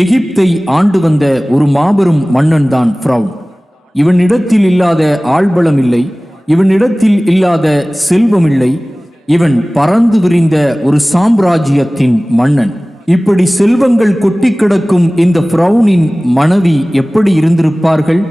எகிப்தை ஆண்டு வந்த ஒரு மாபெரும் மன்னன் தான் ஃப்ரவுன் இவனிடத்தில் இல்லாத ஆள்பலம் இல்லை இவனிடத்தில் இல்லாத செல்வம் இல்லை இவன் பறந்து விரிந்த ஒரு சாம்ராஜ்யத்தின் மன்னன். இப்படி செல்வங்கள் கொட்டி கிடக்கும் இந்த ஃப்ரவுனின் மனைவி எப்படி இருந்திருப்பார்கள்?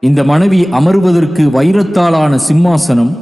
இந்த மனைவி அமர்வதற்கு வைரத்தாலான சிம்மாசனம்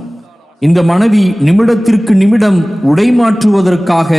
இந்த மனைவி நிமிடத்திற்கு நிமிடம் உடை மாற்றுவதற்காக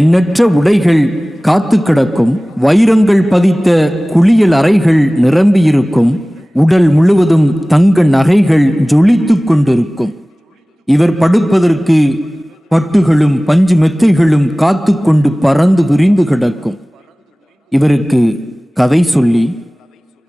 எண்ணற்ற உடைகள் காத்து கிடக்கும் வைரங்கள் பதித்த குளியல் அறைகள் நிரம்பியிருக்கும். உடல் முழுவதும் தங்க நகைகள் ஜொலித்து கொண்டிருக்கும். இவர் படுப்பதற்கு பட்டுகளும் பஞ்சு மெத்தைகளும் காத்து கொண்டு பறந்து விரிந்து கிடக்கும். இவருக்கு கதை சொல்லி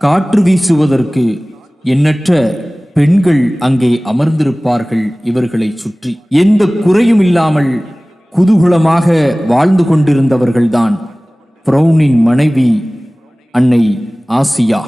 காற்று வீசுவதற்கு எண்ணற்ற பெண்கள் அங்கே அமர்ந்திருப்பார்கள் இவர்களை சுற்றி. எந்த குறையும் இல்லாமல் குதூகுலமாக வாழ்ந்து கொண்டிருந்தவர்கள்தான் பிரௌனின் மனைவி அன்னை ஆசியா.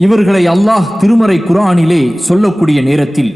இவர்களை அல்லாஹ் திருமறை குரானிலே சொல்லக்கூடிய நேரத்தில்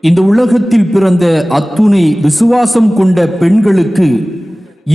இந்த உலகத்தில் பிறந்த அத்துணை விசுவாசம் கொண்ட பெண்களுக்கு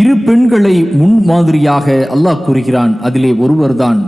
இரு பெண்களை முன்மாதிரியாக அல்லாஹ் கூறுகிறான். அதிலே ஒருவர்தான்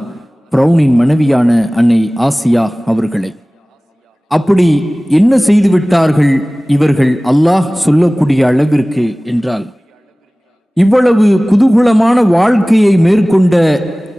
பிரௌனின் மனைவியான அன்னை ஆசியா அவர்களை. அப்படி என்ன செய்து விட்டார்கள் இவர்கள் அல்லாஹ் சொல்லக்கூடிய அளவிற்கு என்றால் இவ்வளவு குதூகூலமான வாழ்க்கையை மேற்கொண்ட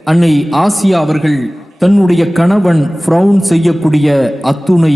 அன்னை ஆசியா அவர்கள் தன்னுடைய கணவன் ஃப்ரவுன் செய்யக்கூடிய அத்துணை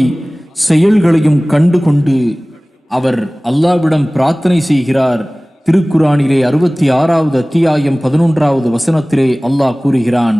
செயல்களையும் கண்டுகொண்டு அவர் அல்லாவிடம் பிரார்த்தனை செய்கிறார். திருக்குரானிலே அறுபத்தி ஆறாவது அத்தியாயம் பதினொன்றாவது வசனத்திலே அல்லாஹ் கூறுகிறான்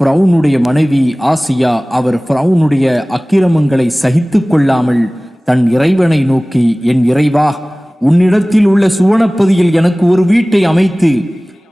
ஃப்ரவுனுடைய மனைவி ஆசியா அவர் ஃப்ரவுனுடைய அக்கிரமங்களை சகித்து கொள்ளாமல் தன் இறைவனை நோக்கி என் இறைவா உன்னிடத்தில் உள்ள சுவனப்பதியில் எனக்கு ஒரு வீட்டை அமைத்து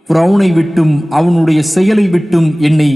ஃப்ரௌனை விட்டும் அவனுடைய செயலை விட்டும் என்னை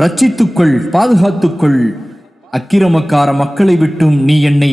ரட்சித்துக்கொள் பாதுகாத்துக்கொள். அக்கிரமக்கார மக்களை விட்டும் நீ என்னை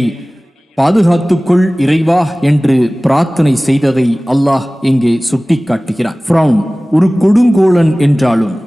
பாதுகாத்துக்கொள் இறைவா என்று பிரார்த்தனை செய்ததை அல்லாஹ் இங்கே சுட்டிக்காட்டுகிறான். ஃப்ரௌன் ஒரு கொடுங்கோலன் என்றாலும்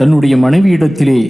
தன்னுடைய மனைவியிடத்திலே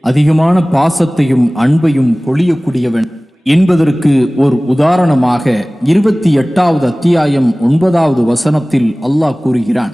அதிகமான பாசத்தையும் அன்பையும் பொழியக்கூடியவன். என்பதற்கு ஒரு உதாரணமாக இருபத்தி எட்டாவது அத்தியாயம் ஒன்பதாவது வசனத்தில் அல்லாஹ் கூறுகிறான்.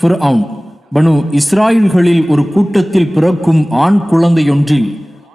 ஃபிர்அவுன் பனு இஸ்ராயல்களில் ஒரு கூட்டத்தில் பிறக்கும் ஆண் குழந்தையொன்றில்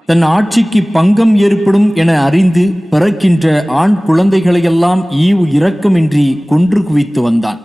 தன் ஆட்சிக்கு பங்கம் ஏற்படும் என அறிந்து பிறக்கின்ற ஆண் குழந்தைகளையெல்லாம் ஈவு இரக்கமின்றி கொன்று குவித்து வந்தான்.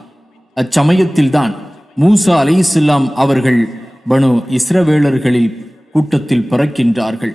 அச்சமயத்தில்தான் மூசா அலிஸ்லாம் அவர்கள் பனு இஸ்ரவேலர்களில் கூட்டத்தில் பிறக்கின்றார்கள்.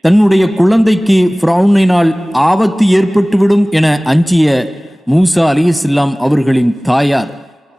தன்னுடைய குழந்தைக்கு ஃப்ரௌனினால் ஆபத்து ஏற்பட்டுவிடும் என அஞ்சிய மூசா அலிஸ்லாம் அவர்களின் தாயார்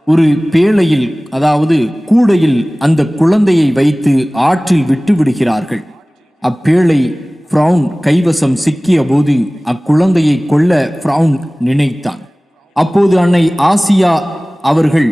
ஒரு பேழையில் அதாவது கூடையில் அந்த குழந்தையை வைத்து ஆற்றில் விட்டு விடுகிறார்கள் அப்பேழை ஃப்ரௌன் கைவசம் சிக்கிய போது அக்குழந்தையை கொல்ல ஃப்ரௌன் நினைத்தான். அப்போது அன்னை ஆசியா அவர்கள்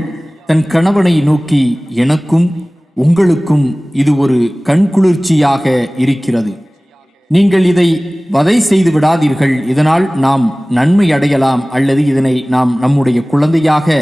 தன் கணவனை நோக்கி எனக்கும் உங்களுக்கும் இது ஒரு கண்குளிர்ச்சியாக இருக்கிறது. நீங்கள் இதை வதை செய்து விடாதீர்கள். இதனால் நாம் நன்மை அடையலாம் அல்லது இதனை நாம் நம்முடைய குழந்தையாக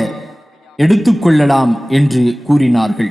எடுத்துக்கொள்ளலாம் என்று கூறினார்கள்.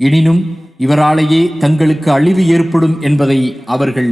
எனினும் இவராலேயே தங்களுக்கு அழிவு ஏற்படும் என்பதை அவர்கள்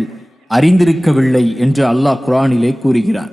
அறிந்திருக்கவில்லை என்று அல்லாஹ் குரானிலே கூறுகிறார்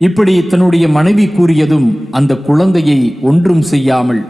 இப்படி தன்னுடைய மனைவி கூறியதும் அந்த குழந்தையை ஒன்றும் செய்யாமல்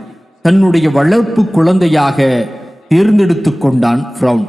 தன்னுடைய வளர்ப்பு குழந்தையாக தேர்ந்தெடுத்து கொண்டான் ஃப்ரவுன்.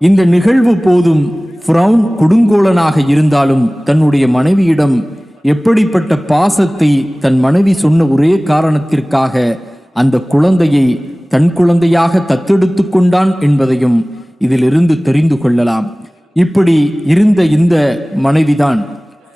இந்த நிகழ்வு போதும் ஃப்ரௌன் கொடுங்கோலனாக இருந்தாலும் தன்னுடைய மனைவியிடம் எப்படிப்பட்ட பாசத்தை தன் மனைவி சொன்ன ஒரே காரணத்திற்காக அந்த குழந்தையை தன் குழந்தையாக தத்தெடுத்து கொண்டான் என்பதையும் இதிலிருந்து தெரிந்து கொள்ளலாம். இப்படி இருந்த இந்த மனைவிதான்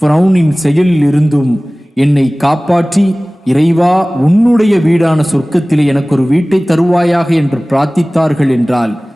ஃப்ரௌனின் செயலில் இருந்தும் என்னை காப்பாற்றி இறைவா உன்னுடைய வீடான சொர்க்கத்திலே எனக்கு ஒரு வீட்டை தருவாயாக என்று பிரார்த்தித்தார்கள் என்றால்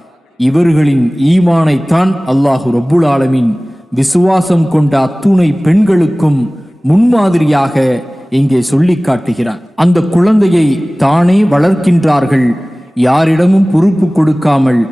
இவர்களின் ஈமானைத்தான் அல்லாஹு ரப்புல் ஆலமின் விசுவாசம் கொண்ட அத்துணை பெண்களுக்கும் முன்மாதிரியாக இங்கே சொல்லி காட்டுகிறான் அந்த குழந்தையை தானே வளர்க்கின்றார்கள். யாரிடமும் பொறுப்பு கொடுக்காமல்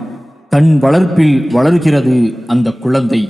தன் வளர்ப்பில் வளர்கிறது அந்த குழந்தை.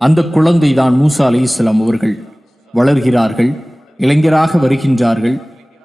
அந்த குழந்தை தான் மூசா அலி இஸ்லாம் அவர்கள் வளர்கிறார்கள் இளைஞராக வருகின்றார்கள்.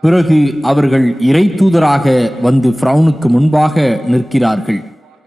பிறகு அவர்கள் இறை தூதராக வந்து ஃப்ரௌனுக்கு முன்பாக நிற்கிறார்கள்.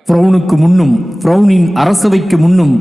ஃப்ரௌனுக்கு முன்னும் ஃப்ரௌனின் அரசவைக்கு முன்னும்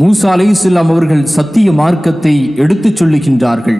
மூசா அலையுஸ்லாம் அவர்கள் சத்திய மார்க்கத்தை எடுத்துச் சொல்லுகின்றார்கள்.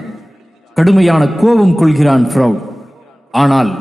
கடுமையான கோபம் கொள்கிறான் ஃப்ரௌன். ஆனால்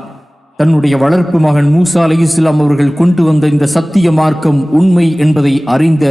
தன்னுடைய வளர்ப்பு மகன் மூசா அலைஹிஸ்ஸலாம் அவர்கள் கொண்டு வந்த இந்த சத்திய மார்க்கம் உண்மை என்பதை அறிந்த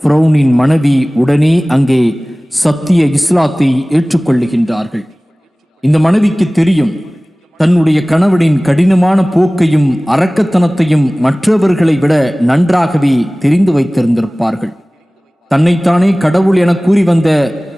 ஃப்ரௌனின் மனைவி உடனே அங்கே சத்திய இஸ்லாத்தை ஏற்றுக்கொள்ளுகின்றார்கள். இந்த மனைவிக்கு தெரியும் தன்னுடைய கணவனின் கடினமான போக்கையும் அரக்கத்தனத்தையும் மற்றவர்களை விட நன்றாகவே தெரிந்து வைத்திருந்திருப்பார்கள். தன்னைத்தானே கடவுள் என கூறி வந்த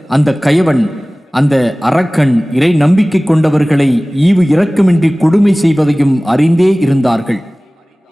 அந்த கயவன் அந்த அரக்கன் இறை நம்பிக்கை கொண்டவர்களை ஈவு இரக்கமின்றி கொடுமை செய்வதையும் அறிந்தே இருந்தார்கள்.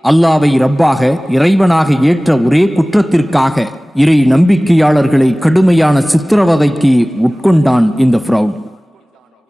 அல்லாவை ரப்பாக இறைவனாக ஏற்ற ஒரே குற்றத்திற்காக இறை நம்பிக்கையாளர்களை கடுமையான சித்திரவதைக்கு உட்கொண்டான் இந்த ஃப்ரௌன்.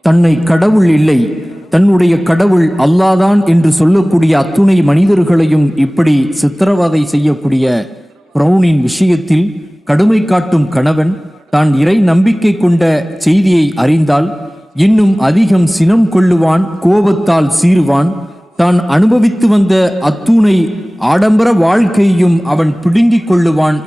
தன்னை கடவுள் இல்லை தன்னுடைய கடவுள் அல்லாதான் என்று சொல்லக்கூடிய அத்துணை மனிதர்களையும் இப்படி சித்திரவதை செய்யக்கூடிய பிரவுனின் விஷயத்தில் கடுமை காட்டும் கணவன் தான் இறை நம்பிக்கை கொண்ட செய்தியை அறிந்தால் இன்னும் அதிகம் சினம் கொள்ளுவான் கோபத்தால் சீறுவான். தான் அனுபவித்து வந்த அத்துணை ஆடம்பர வாழ்க்கையையும் அவன் பிடுங்கிக் கொள்ளுவான்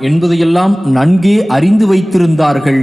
என்பதையெல்லாம் நன்கே அறிந்து வைத்திருந்தார்கள்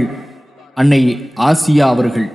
அன்னை ஆசியா அவர்கள்.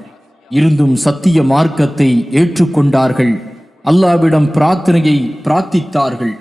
இருந்தும் சத்திய மார்க்கத்தை ஏற்றுக்கொண்டார்கள். அல்லாவிடம் பிரார்த்தனையை பிரார்த்தித்தார்கள்.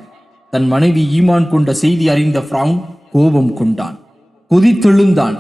தன் மனைவி ஈமான் கொண்ட செய்தி அறிந்த ஃப்ரவுன் கோபம் கொண்டான். கொதித்தெழுந்தான்.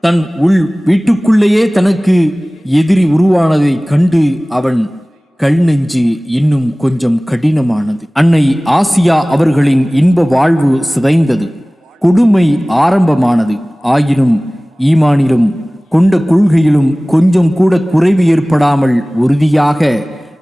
தன் உள் வீட்டுக்குள்ளேயே தனக்கு எதிரி உருவானதை கண்டு அவன் கல் நெஞ்சு இன்னும் கொஞ்சம் கடினமானது. அன்னை ஆசியா அவர்களின் இன்ப வாழ்வு சிதைந்தது. கொடுமை ஆரம்பமானது. ஆயினும் ஈமானிலும் கொண்ட கொள்கையிலும் கொஞ்சம் கூட குறைவு ஏற்படாமல் உறுதியாக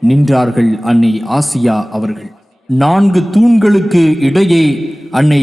நின்றார்கள் அன்னை ஆசியா அவர்கள். நான்கு தூண்களுக்கு இடையே அன்னை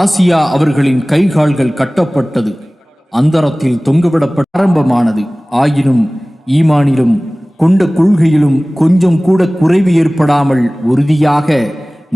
ஆசியா அவர்களின் கைகால்கள் கட்டப்பட்டது. அந்தரத்தில் தொங்கவிடப்பட்ட ஆரம்பமானது. ஆயினும் ஈமானிலும் கொண்ட கொள்கையிலும் கொஞ்சம் கூட குறைவு ஏற்படாமல் உறுதியாக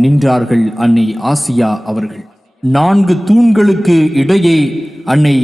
நின்றார்கள் அன்னை ஆசியா அவர்கள். நான்கு தூண்களுக்கு இடையே அன்னை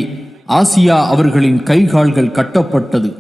ஆசியா அவர்களின் கைகால்கள் கட்டப்பட்டது.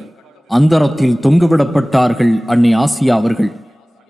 அந்தரத்தில் தொங்கவிடப்பட்டார்கள் அன்னை ஆசியா அவர்கள்.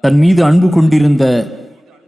தன் மீது அன்பு கொண்டிருந்த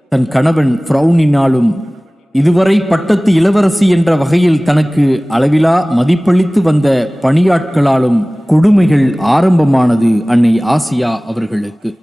தன் கணவன் ஃப்ரௌனினாலும் இதுவரை பட்டத்து இளவரசி என்ற வகையில் தனக்கு அளவிலா மதிப்பளித்து வந்த பணியாட்களாலும் கொடுமைகள் ஆரம்பமானது அன்னை ஆசியா அவர்களுக்கு.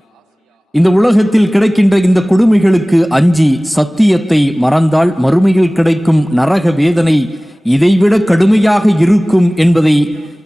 இந்த உலகத்தில் கிடைக்கின்ற இந்த கொடுமைகளுக்கு அஞ்சி சத்தியத்தை மறந்தால் மறுமையில் கிடைக்கும் நரக வேதனை இதைவிட கடுமையாக இருக்கும் என்பதை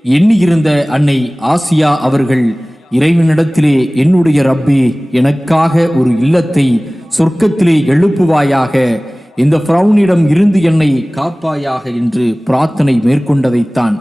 எண்ணியிருந்த அன்னை ஆசியா அவர்கள் இறைவனிடத்திலே என்னுடைய ரப்பே எனக்காக ஒரு இல்லத்தை சொர்க்கத்திலே எழுப்புவாயாக இந்த ஃப்ரௌனிடம் இருந்து என்னை காப்பாயாக என்று பிரார்த்தனை மேற்கொண்டதைத்தான்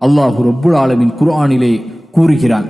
அல்லாஹு ரப்புல் ஆலமின் குர்ஆனிலே கூறுகிறான்.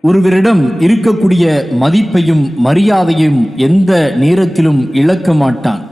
ஒருவரிடம் இருக்கக்கூடிய மதிப்பையும் மரியாதையும் எந்த நேரத்திலும் இழக்க மாட்டான்.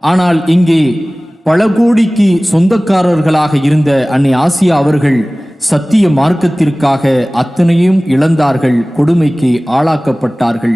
ஆனால் இங்கே பல கோடிக்கு சொந்தக்காரர்களாக இருந்த அன்னை ஆசியா அவர்கள் சத்திய மார்க்கத்திற்காக அத்தனையும் இழந்தார்கள் கொடுமைக்கு ஆளாக்கப்பட்டார்கள்.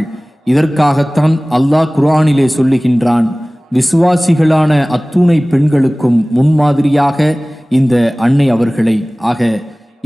இதற்காகத்தான் அல்லாஹ் குர்ஆனிலே சொல்லுகின்றான் விசுவாசிகளான அத்துணை பெண்களுக்கும் முன்மாதிரியாக இந்த அன்னை அவர்களை. ஆக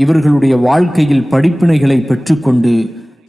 இவர்களுடைய வாழ்க்கையில் படிப்பினைகளை பெற்றுக்கொண்டு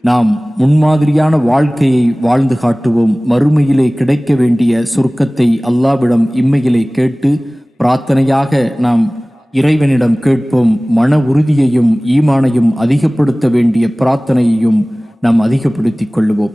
நாம் முன்மாதிரியான வாழ்க்கையை வாழ்ந்து காட்டுவோம். மறுமையிலே கிடைக்க வேண்டிய சொர்க்கத்தை அல்லாவிடம் இம்மையிலே கேட்டு பிரார்த்தனையாக நாம் இறைவனிடம் கேட்போம். மன உறுதியையும் ஈமானையும் அதிகப்படுத்த வேண்டிய பிரார்த்தனையையும் நாம் அதிகப்படுத்திக் கொள்ளுவோம்.